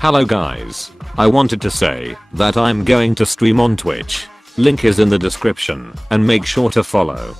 Hello guys. I wanted to say that I'm going to stream on Twitch. Link is in the description and make sure to follow.